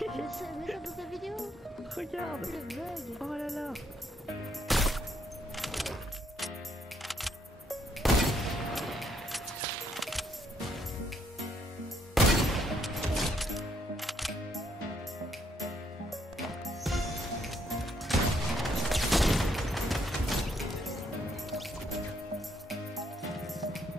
Mets ça, mets ça dans ta vidéo? Regarde Le bug. Oh là là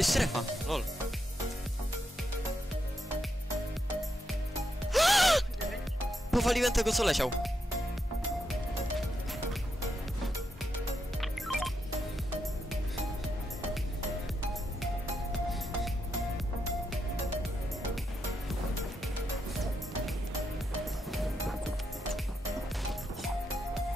Y, strefa, lol. Powaliłem tego co leciał.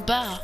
Bah.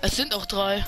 Es sind auch drei.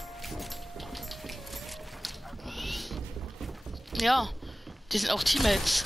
Ja, die sind auch Teammates.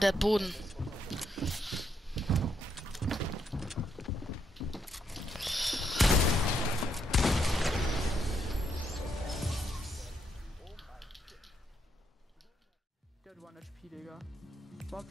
Der Boden.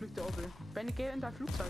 Fliegt der Opel? Benny, geh in dein Flugzeug.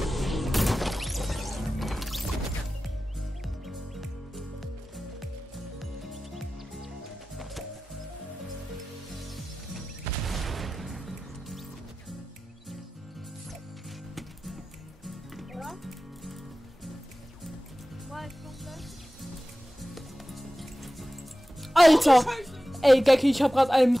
Alter! Oh, Ey, Gecki, ich hab grad einen.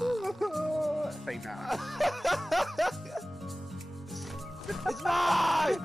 It's mine!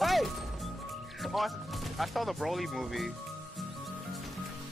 Wait! Oh, I, I saw the Broly movie.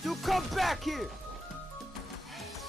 You come back here!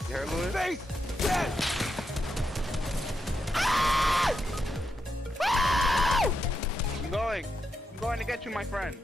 You heard Louis? Face dead! I'm going. I'm going to get you, my friend.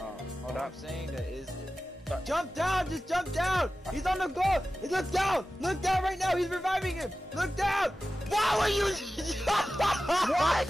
Oh, hold All up. I'm saying that is Jump down! Just jump down! He's on the go! Look down! Look down right now! He's reviving him! Look down! Why were you? what?